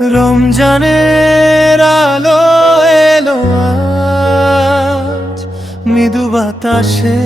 রমজানের আলো এলো মৃদু বাতাসে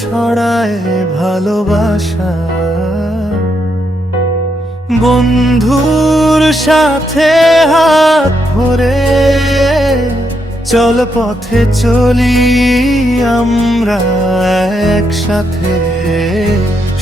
ছড়ায় ভালোবাসা। বন্ধুর সাথে হাত ধরে চল পথে চলি আমরা একসাথে।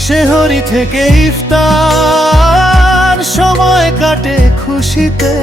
শেহরি থেকে ইফতার সময় কাটে খুশিতে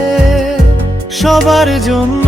সবার জন্য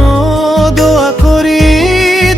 দোয়া করি,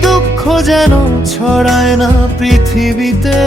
দুঃখ যেন ছড়ায় না পৃথিবীতে।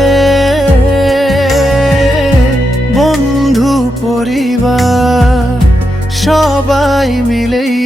বন্ধু, পরিবার, সবাই মিলেই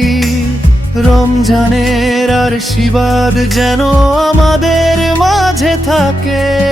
রমজানের আর শিবাদ যেন আমাদের মাঝে থাকে।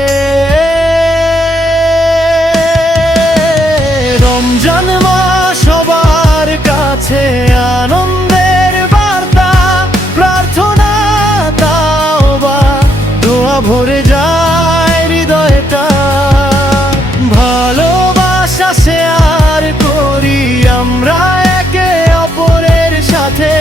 ভালোবাসা শেয়ার করি আমরা একে অপরের সাথে।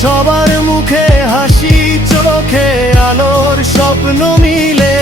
সবার মুখে হাসি, চোখে আলোর স্বপ্ন মিলে।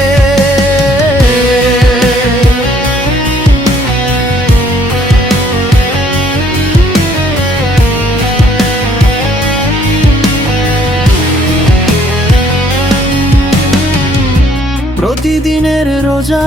প্রতিদিনের রোজা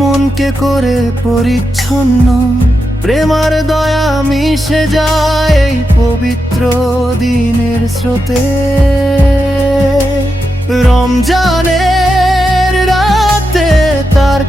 মনকে করে পরিচ্ছন্ন। প্রেমার দয়া মিশে যায় এই পবিত্র দিনের স্রোতে। রমজানের রাতে তার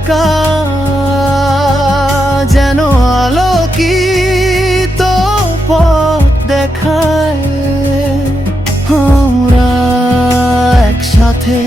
যেন আলোকিত পথ দেখায়। আমরা একসাথে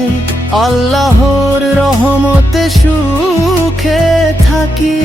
আল্লাহর রহমতে সুখে থাকি।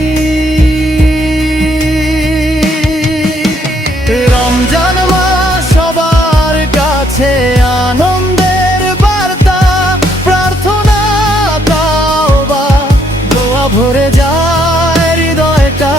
রমজান মাস সবার কাছে আনন্দের বার্তা। প্রার্থনা, তাওবা, দোয়া ভরে যায় হৃদয়টা।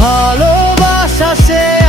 ভালোবাসা শেয়ার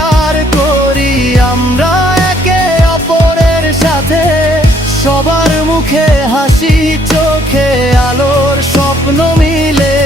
সবার মুখে হাসি, চোখে আলোর স্বপ্ন মিলে।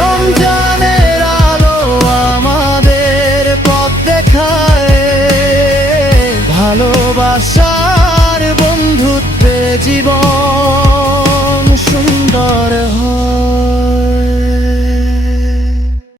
রমজানের আলো আমাদের পথ দেখায়। ভালোবাসার বন্ধুত্বে জীবন